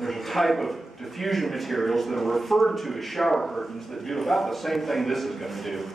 there's a type of diffusion materials that are referred to as shower curtains that do about the same thing this is going to do.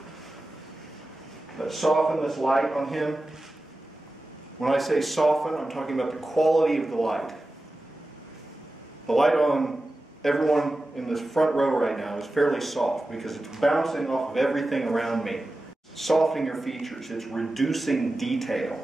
That soften this light on him. When I say soften, I'm talking about the quality of the light. The light on everyone in this front row right now is fairly soft because it's bouncing off of everything around me. Softening your features, it's reducing detail.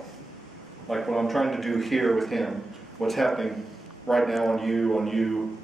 Like what I'm trying to do here with him. What's happening right now on you, on you,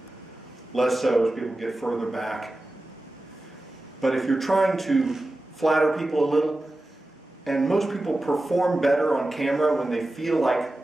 less so as people get further back. But if you're trying to flatter people a little, and most people perform better on camera when they feel like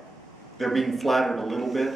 they're being flattered a little bit.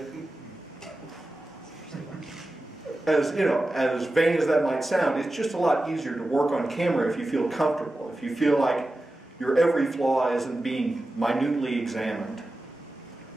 As you know, as vain as that might sound, it's just a lot easier to work on camera if you feel comfortable, if you feel like your every flaw isn't being minutely examined.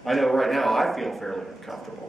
I know right now I feel fairly uncomfortable.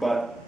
But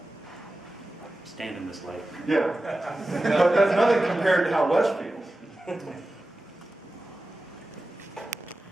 stand in this light. Yeah. but that's nothing compared to how Wes feels.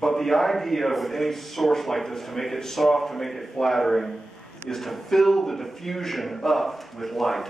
But the idea with any source like this to make it soft, to make it flattering, is to fill the diffusion up with light.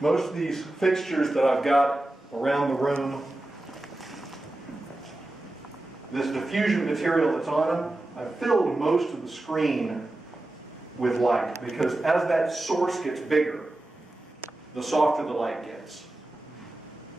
Most of these fixtures that I've got around the room, this diffusion material that's on them, I've filled most of the screen with light because as that source gets bigger, the softer the light gets.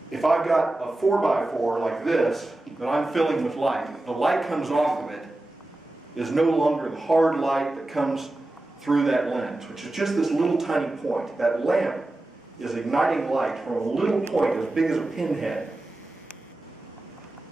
If I've got a 4x4 like this that I'm filling with light, the light comes off of it is no longer the hard light that comes through that lens, which is just this little tiny point. That lamp is igniting light from a little point as big as a pinhead.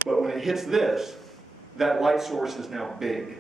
But when it hits this, that light source is now big.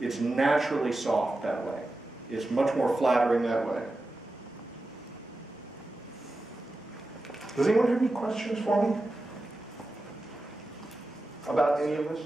It's naturally soft that way. It's much more flattering that way. Does anyone have any questions for me? About any of this?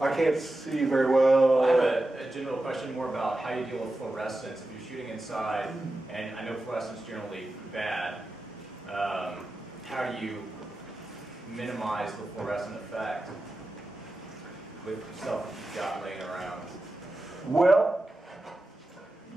I can't see very well. I have a, a, general question more about how you deal with fluorescents. If you're shooting inside, and I know fluorescents is generally bad, um, how do you minimize the fluorescent effect with stuff you've got laying around? Well,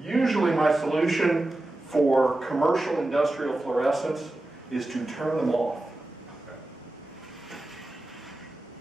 usually my solution for commercial industrial fluorescents is to turn them off.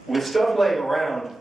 With stuff laying around,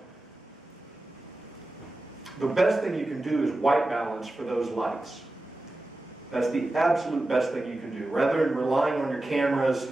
the best thing you can do is white balance for those lights. That's the absolute best thing you can do. Rather than relying on your camera's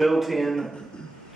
built-in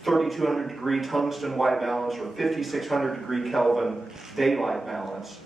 3200 degree tungsten white balance or 5600 degree Kelvin daylight balance.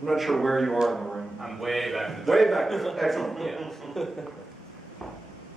I'm not sure where you are in the room. I'm way back. The way back there. Excellent. Yeah.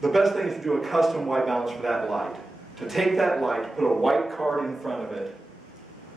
The best thing is to do a custom white balance for that light. To take that light, put a white card in front of it,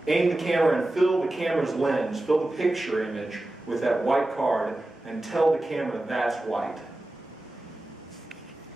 aim the camera and fill the camera's lens, fill the picture image with that white card, and tell the camera that's white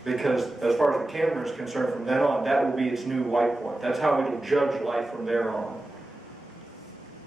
because as far as the camera is concerned, from then on, that will be its new white point. That's how it'll judge light from there on.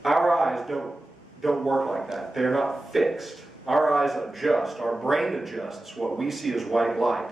Our eyes don't, don't work like that. They're not fixed. Our eyes adjust. Our brain adjusts what we see as white light.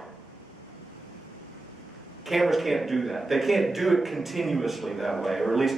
Cameras can't do that. They can't do it continuously that way, or at least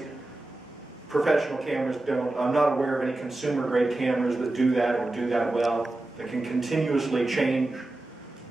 professional cameras don't. I'm not aware of any consumer-grade cameras that do that or do that well, that can continuously change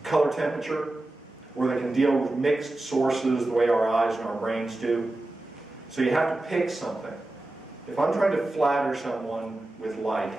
color temperature where they can deal with mixed sources the way our eyes and our brains do. So you have to pick something. If I'm trying to flatter someone with light,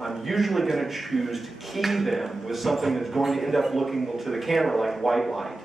I'm usually going to choose to key them with something that's going to end up looking to the camera like white light.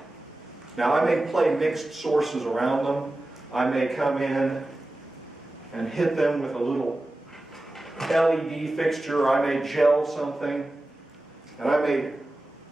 Now I may play mixed sources around them. I may come in and hit them with a little LED fixture. I may gel something. And I may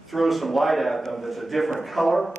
throw some light at them that's a different color.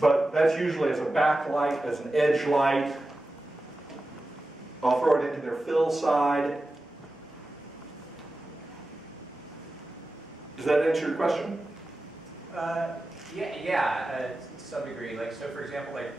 But that's usually as a backlight, as an edge light. I'll throw it into their fill side. Does that answer your question? Uh, yeah, yeah, uh, to some degree. Like, so for example, like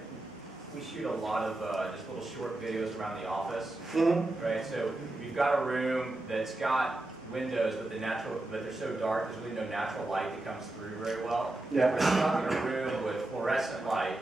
we shoot a lot of uh, just little short videos around the office, mm -hmm. right? So we've got a room that's got windows, but the natural, but they're so dark, there's really no natural light that comes through very well. Yeah. We're stuck in a room with fluorescent light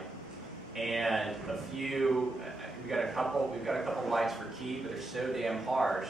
and a few, we got a couple, we've got a couple lights for key, but they're so damn harsh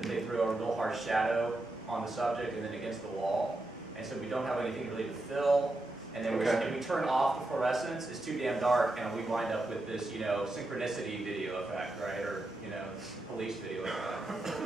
that they throw a real harsh shadow on the subject and then against the wall. And so we don't have anything really to fill. And then Okay. and we turn off the fluorescents, it's too damn dark, and we wind up with this, you know, synchronicity video effect, right? Or, you know, police video effect.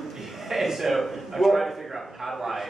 And so I'm Well- trying to figure out how do I.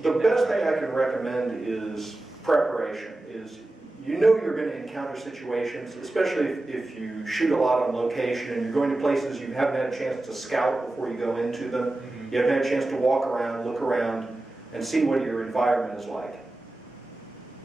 The best thing? I can recommend is preparation, is you know you're gonna encounter situations, especially if, if you shoot a lot on location and you're going to places you haven't had a chance to scout before you go into them. Mhm. You haven't had a chance to walk around, look around, and see what your environment is like.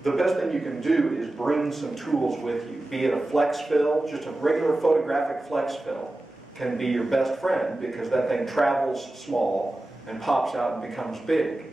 The best thing you can do is bring some tools with you, be it a flex fill, just a regular photographic flex fill can be your best friend because that thing travels small and pops out and becomes big.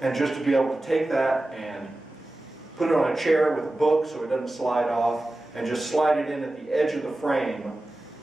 And just to be able to take that and put it on a chair with a book so it doesn't slide off, and just slide it in at the edge of the frame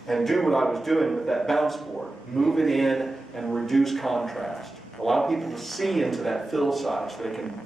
and do what I was doing with that bounce board. Move it in and reduce contrast. Allow people to see into that fill size so they can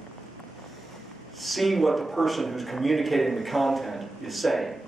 see what the person who's communicating the content is saying.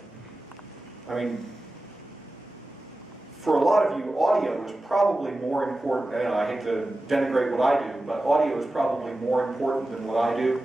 I mean, for a lot of you, audio is probably more important, and I hate to denigrate what I do, but audio is probably more important than what I do.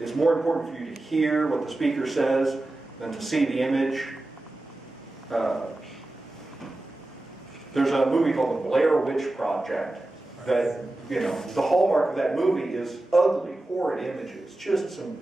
It's more important for you to hear what the speaker says than to see the image. Uh, There's a movie called The Blair Witch Project that, you know, the hallmark of that movie is ugly, horrid images, just some,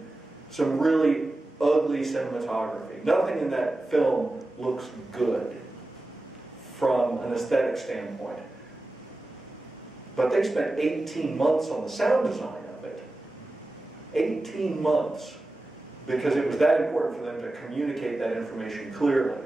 some really ugly cinematography. Nothing in that film looks good from an aesthetic standpoint. But they spent 18 months on the sound design of it. 18 months. Because it was that important for them to communicate that information clearly.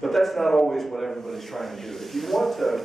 But that's not always what everybody's trying to do. If you want to,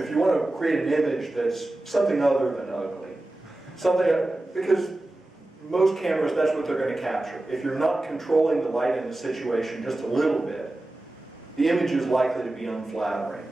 if you want to create an image that's something other than ugly, something, because most cameras, that's what they're going to capture. If you're not controlling the light in the situation just a little bit, the image is likely to be unflattering.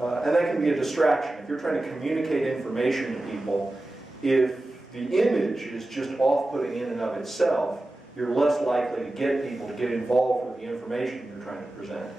Uh, and that can be a distraction. If you're trying to communicate information to people, if the image is just off-putting in and of itself, you're less likely to get people to get involved with the information you're trying to present.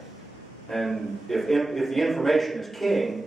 And if, if the information is king,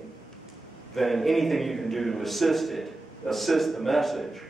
then anything you can do to assist it, assist the message,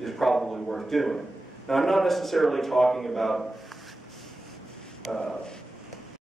is probably worth doing. Now, I'm not necessarily talking about uh,